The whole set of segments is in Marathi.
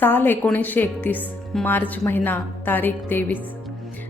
साल एकोणीसशे एकतीस मार्च महिना तारीख तेवीस.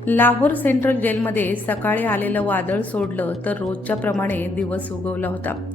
लाहोर सेंट्रल जेलमध्ये सकाळी आलेलं वादळ सोडलं तर रोजच्या प्रमाणे दिवस उगवला होता.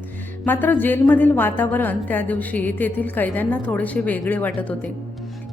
मात्र जेलमधील वातावरण त्या दिवशी तेथील कैद्यांना थोडेसे वेगळे वाटत होते.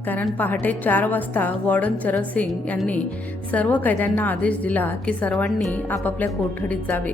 कारण पहाटे चार वाजता वॉर्डन चरण सिंग यांनी सर्व कैद्यांना आदेश दिला की सर्वांनी आपापल्या कोठडीत जावे.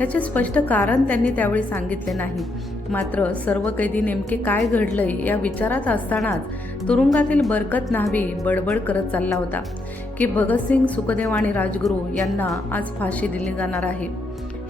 याचे स्पष्ट कारण त्यांनी त्यावेळी सांगितले नाही. मात्र सर्व कैदी नेमके काय घडलंय या विचारात असतानाच तुरुंगातील बरकत न्हावी बडबड करत चालला होता की भगतसिंग सुखदेव आणि राजगुरू यांना आज फाशी दिली जाणार आहे.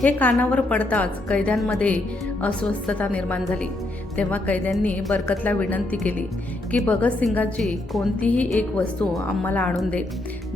हे कानावर पडताच कैद्यांमध्ये अस्वस्थता निर्माण झाली. तेव्हा कैद्यांनी बरकतला विनंती केली की भगतसिंगाची कोणतीही एक वस्तू आम्हाला आणून दे.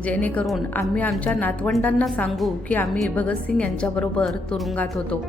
जेणेकरून आम्ही आमच्या नातवंडांना सांगू की आम्ही भगतसिंग यांच्याबरोबर तुरुंगात होतो.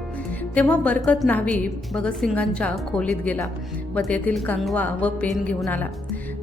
तेव्हा बरकत न्हावी भगतसिंगांच्या खोलीत गेला व तेथील कंगवा व पेन घेऊन आला.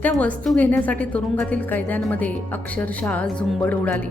त्या वस्तू घेण्यासाठी तुरुंगातील कैद्यांमध्ये अक्षरशः झुंबड उडाली.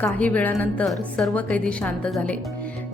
काही वेळानंतर सर्व कैदी शांत झाले.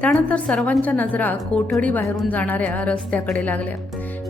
त्यानंतर सर्वांच्या नजरा कोठडी बाहेरून जाणाऱ्या रस्त्याकडे लागल्या.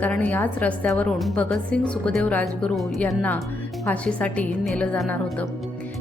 कारण याच रस्त्यावरून भगतसिंग सुखदेव राजगुरू यांना फाशीसाठी नेलं जाणार होतं.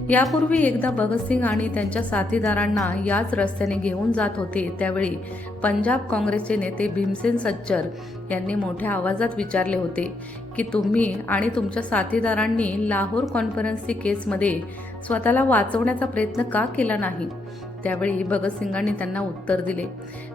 यापूर्वी एकदा भगतसिंग आणि त्यांच्या साथीदारांना याच रस्त्याने घेऊन जात होते त्यावेळी पंजाब काँग्रेसचे नेते भीमसेन सच्चर यांनी मोठ्या आवाजात विचारले होते की तुम्ही आणि तुमच्या साथीदारांनी लाहोर कॉन्फरन्सची केसमध्ये स्वतःला वाचवण्याचा प्रयत्न का केला नाही? त्यावेळी भगतसिंगांनी त्यांना उत्तर दिले.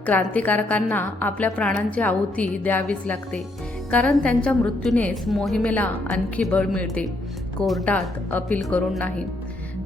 क्रांतिकारकांना आपल्या प्राणांची आहुती द्यावीच लागते. कारण त्यांच्या मृत्यूनेच मोहिमेला आणखी बळ मिळते. कोर्टात अपील करून नाही.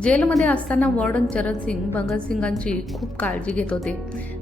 जेलमध्ये असताना वॉर्डन चरणसिंग भगतसिंगांची खूप काळजी घेत होते.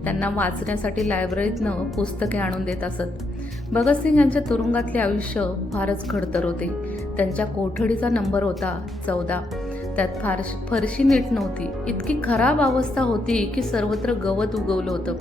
त्यांना वाचण्यासाठी लायब्ररीतनं पुस्तके आणून देत असत. भगतसिंग यांच्या तुरुंगातले आयुष्य फारच खडतर होते. त्यांच्या कोठडीचा नंबर होता चौदा. त्यात फार फरशी नीट नव्हती. इतकी खराब अवस्था होती की सर्वत्र गवत उगवलं होतं.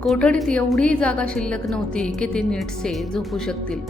कोठडीत एवढी जागा शिल्लक नव्हती की ते नीटसे झोपू शकतील.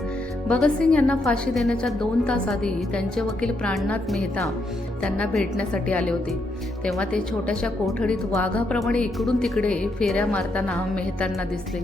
भगतसिंग यांना फाशी देण्याच्या दोन तास आधी त्यांचे वकील प्राणनाथ मेहता त्यांना भेटण्यासाठी आले होते. तेव्हा ते छोट्याशा कोठडीत वाघाप्रमाणे इकडून तिकडे फेऱ्या मारताना मेहतांना दिसले.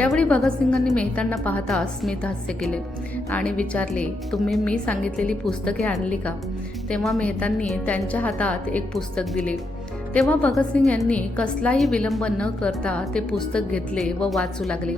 त्यावेळी भगतसिंगांनी मेहतांना पाहता स्मित हास्य केले आणि विचारले तुम्ही मी सांगितलेली पुस्तके आणली का? तेव्हा मेहतांनी त्यांच्या हातात एक पुस्तक दिले. तेव्हा भगतसिंग यांनी कसलाही विलंब न करता ते पुस्तक घेतले व वाचू लागले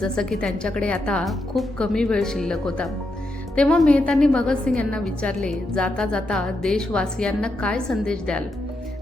जसं की त्यांच्याकडे आता खूप कमी वेळ शिल्लक होता. तेव्हा मेहतांनी भगतसिंग यांना विचारले जाता जाता देशवासियांना काय संदेश द्याल?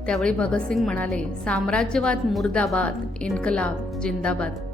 त्यावेळी भगतसिंग म्हणाले साम्राज्यवाद मुर्दाबाद इन्कलाब जिंदाबाद.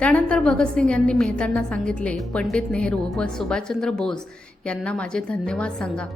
त्यानंतर भगतसिंग यांनी मेहतांना सांगितले पंडित नेहरू व सुभाषचंद्र बोस यांना माझे धन्यवाद सांगा.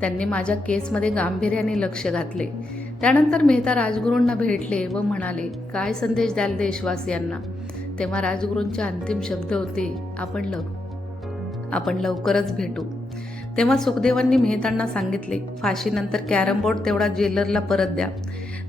त्यांनी माझ्या केसमध्ये गांभीर्याने लक्ष घातले. त्यानंतर मेहता राजगुरूंना भेटले व म्हणाले काय संदेश द्याल देशवासियांना? तेव्हा राजगुरूंचे अंतिम शब्द होते आपण लव आपण लवकरच भेटू. तेव्हा सुखदेवांनी मेहतांना सांगितले फाशीनंतर कॅरम बोर्ड तेवढा जेलरला परत द्या.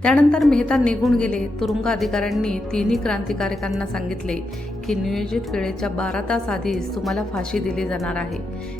त्यानंतर मेहता निघून गेले. तुरुंग अधिकाऱ्यांनी तिन्ही क्रांतिकारकांना सांगितले की नियोजित वेळेच्या बारा तास आधीच तुम्हाला फाशी दिली जाणार आहे.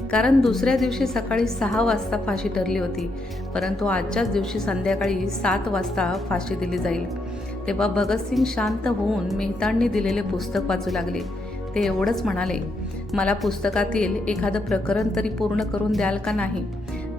कारण दुसऱ्या दिवशी सकाळी सहा वाजता फाशी ठरली होती परंतु आजच्याच दिवशी संध्याकाळी सात वाजता फाशी दिली जाईल. तेव्हा भगतसिंग शांत होऊन मेहतांनी दिलेले पुस्तक वाचू लागले. ते एवढंच म्हणाले मला पुस्तकातील एखादं प्रकरण तरी पूर्ण करून द्याल का नाही?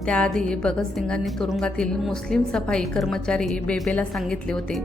त्याआधी भगतसिंगांनी तुरुंगातील मुस्लिम सफाई कर्मचारी बेबेला सांगितले होते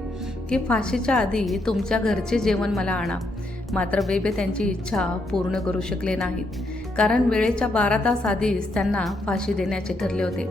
की फाशीच्या आधी तुमच्या घरचे जेवण मला आणा. मात्र बेबे त्यांची इच्छा पूर्ण करू शकले नाहीत. कारण वेळेच्या बारा तास आधीच त्यांना फाशी देण्याचे ठरले होते.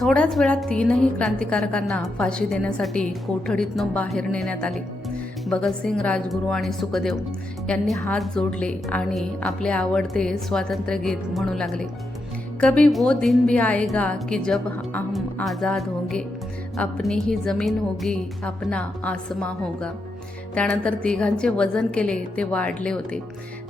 थोड्याच वेळात तीनही क्रांतिकारकांना फाशी देण्यासाठी कोठडीतनं बाहेर नेण्यात आले. भगतसिंग राजगुरू आणि सुखदेव यांनी हात जोडले आणि आपले आवडते स्वातंत्र्यगीत म्हणू लागले. कभी वो दिन भी आएगा कि जब हम आज़ाद होंगे। अपनी ही जमीन होगी अपना आसमा होगा। त्यानंतर तिघांचे वजन केले ते वाढले होते.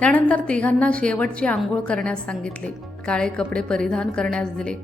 त्यानंतर तिघांना शेवटची आंघोळ करण्यास सांगितले. काळे कपडे परिधान करण्यास दिले.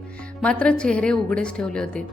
मात्र चेहरे उघडेच ठेवले होते.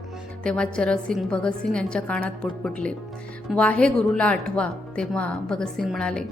तेव्हा चरसिंग भगतसिंग यांच्या कानात पुटपुटले. वाहे गुरुला आठवा तेव्हा भगतसिंग म्हणाले.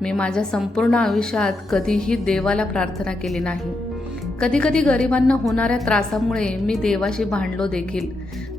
मी माझ्या संपूर्ण आयुष्यात कधीही देवाला प्रार्थना केली नाही. कधीकधी गरिबांना होणाऱ्या त्रासामुळे मी देवाशी भांडलो देखील.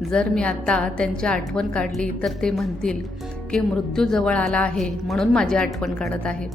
जर मी आता त्यांची आठवण काढली तर ते म्हणतील की मृत्यू जवळ आला आहे म्हणून माझी आठवण काढत आहे.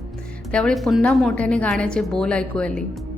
त्यावेळी पुन्हा मोठ्याने गाण्याचे बोल ऐकू आले.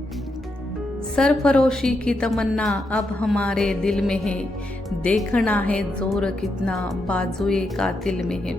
सरफरोशी की तमन्ना अब हमारे दिल में है. देखना है जोर कितना बाजुए कातिल में है.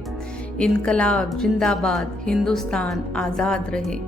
इन्कलाब जिंदाबाद हिंदुस्तान आझाद रहे.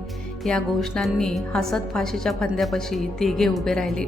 या घोषणांनी हसत फाशीच्या फंद्यापाशी तिघे उभे राहिले.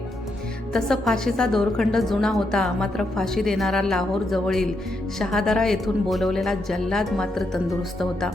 तसं फाशीचा दोरखंड जुना होता मात्र फाशी देणारा लाहोर जवळील शहादारा येथून बोलवलेला जल्लाद मात्र तंदुरुस्त होता.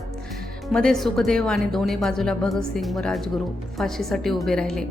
मध्ये सुखदेव आणि दोन्ही बाजूला भगतसिंग व राजगुरू फाशीसाठी उभे राहिले.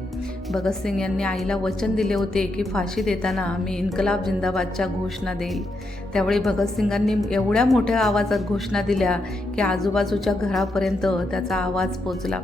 भगतसिंग यांनी आईला वचन दिले होते की फाशी देताना मी इन्कलाब जिंदाबादच्या घोषणा देईल. त्यावेळी भगतसिंगांनी एवढ्या मोठ्या आवाजात घोषणा दिल्या की आजूबाजूच्या घरापर्यंत त्याचा आवाज पोचला.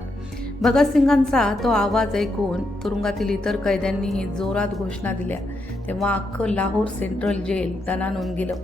भगतसिंगांचा तो आवाज ऐकून तुरुंगातील इतर कैद्यांनीही जोरात घोषणा दिल्या. तेव्हा अख्खं लाहोर सेंट्रल जेल दणानून गेलं.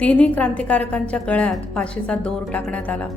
तिन्ही क्रांतिकारकांच्या गळ्यात फाशीचा दोर टाकण्यात आला.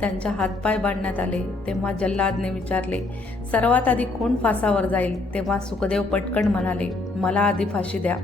त्यांच्या हातपाय बांधण्यात आले. तेव्हा जल्लादने विचारले सर्वात आधी कोण फासावर जाईल? तेव्हा सुखदेव पटकन म्हणाले मला आधी फाशी द्या.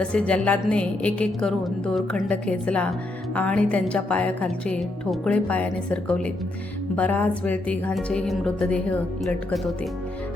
तसे जल्लादने एक एक करून दोरखंड खेचला आणि त्यांच्या पायाखालचे ठोकळे पायाने सरकवले. बराच वेळ तिघांचेही मृतदेह लटकत होते.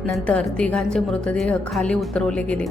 नंतर तिघांचे मृतदेह खाली उतरवले गेले.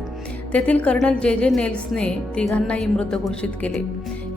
तेथील कर्नल जे जे नेल्सने तिघांनाही मृत घोषित केले.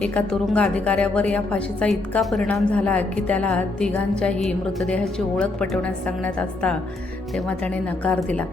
एका तुरुंग अधिकाऱ्यावर या फाशीचा इतका परिणाम झाला की त्याला तिघांच्याही मृतदेहाची ओळख पटवण्यास सांगण्यात असता तेव्हा त्याने नकार दिला.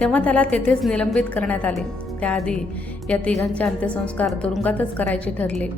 तेव्हा त्याला तेथेच निलंबित करण्यात आले. त्याआधी या तिघांचे अंत्यसंस्कार तुरुंगातच करायचे ठरले.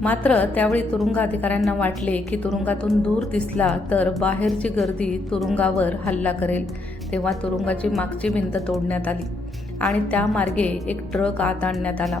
मात्र त्यावेळी तुरुंग अधिकाऱ्यांना वाटले की तुरुंगातून दूर दिसला तर बाहेरची गर्दी तुरुंगावर हल्ला करेल तेव्हा तुरुंगाची मागची भिंत तोडण्यात आली आणि त्या मार्गे एक ट्रक आत आणण्यात आला.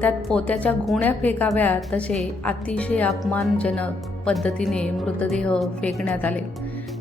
त्यात पोत्याच्या गुण्या फेकाव्या तसे अतिशय अपमानजनक पद्धतीने मृतदेह फेकण्यात आले.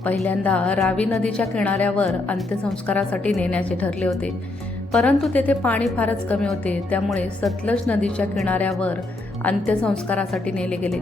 पहिल्यांदा रावी नदीच्या किनाऱ्यावर अंत्यसंस्कारासाठी नेण्याचे ठरले होते. परंतु तेथे पाणी फारच कमी होते त्यामुळे सतलज नदीच्या किनाऱ्यावर अंत्यसंस्कारासाठी नेले गेले.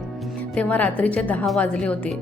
तेव्हा रात्रीचे दहा वाजले होते.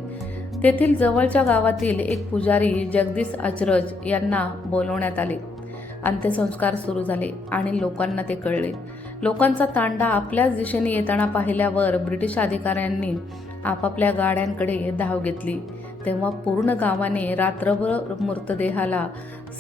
तेथील जवळच्या गावातील एक पुजारी जगदीश अचरज यांना बोलवण्यात आले. अंत्यसंस्कार सुरू झाले आणि लोकांना ते कळले. लोकांचा तांडा आपल्याच दिशेने येताना पाहिल्यावर ब्रिटिश अधिकाऱ्यांनी आपापल्या गाड्यांकडे धाव घेतली. तेव्हा पूर्ण गावाने रात्रभर मृतदेहाला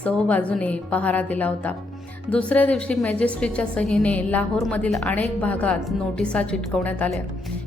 सौ बाजूने पहारा दिला होता. दुसऱ्या दिवशी मॅजेस्ट्रीच्या सहीने लाहोरमधील अनेक भागात नोटिसा चिटकवण्यात आल्या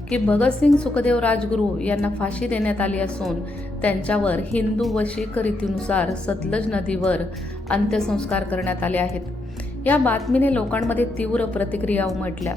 की भगतसिंग सुखदेव राजगुरू यांना फाशी देण्यात आली असून त्यांच्यावर हिंदू व शीख रीतीनुसार सतलज नदीवर अंत्यसंस्कार करण्यात आले आहेत. या बातमीने लोकांमध्ये तीव्र प्रतिक्रिया उमटल्या.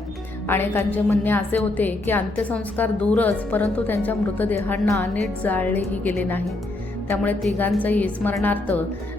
अनेकांचे म्हणणे असे होते की अंत्यसंस्कार दूरच परंतु त्यांच्या मृतदेहांना नीट जाळलेही गेले नाही. त्यामुळे तिघांचंही स्मरणार्थ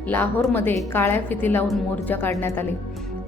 लाहोरमध्ये काळ्या फिती लावून मोर्चा काढण्यात आले.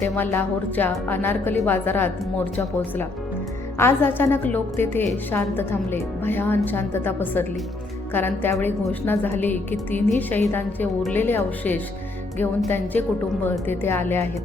तेव्हा लाहोरच्या अनारकली बाजारात मोर्चा पोहोचला. आज अचानक लोक तेथे शांत थांबले. भयान शांतता पसरली. कारण त्यावेळी घोषणा झाली की तिन्ही शहीदांचे उरलेले अवशेष घेऊन त्यांचे कुटुंब तेथे आले आहेत.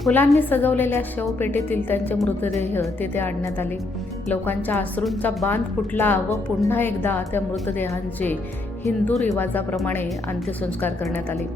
फुलांनी सजवलेल्या शवपेटीतील त्यांचे मृतदेह तेथे आणण्यात आले. लोकांच्या अश्रूंचा बांध फुटला व पुन्हा एकदा त्या मृतदेहांचे हिंदू रिवाजाप्रमाणे अंत्यसंस्कार करण्यात आले.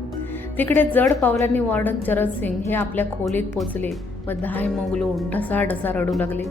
तिकडे जड पावलांनी वॉर्डन चरण सिंग हे आपल्या खोलीत पोचले व धाय मोगलून ढसाढसा रडू लागले.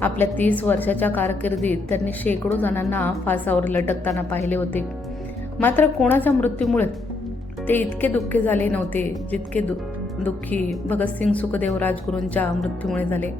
आपल्या तीस वर्षाच्या कारकिर्दीत त्यांनी शेकडो जणांना फासावर लटकताना पाहिले होते. मात्र कोणाच्या मृत्यूमुळे ते इतके दुःखी झाले नव्हते जितके दु दुःखी भगतसिंग सुखदेव राजगुरूंच्या मृत्यूमुळे झाले.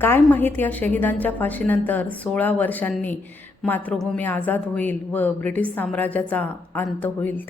काय माहीत या शहीदांच्या फाशीनंतर सोळा वर्षांनी मातृभूमी आझाद होईल व ब्रिटिश साम्राज्याचा अंत होईल?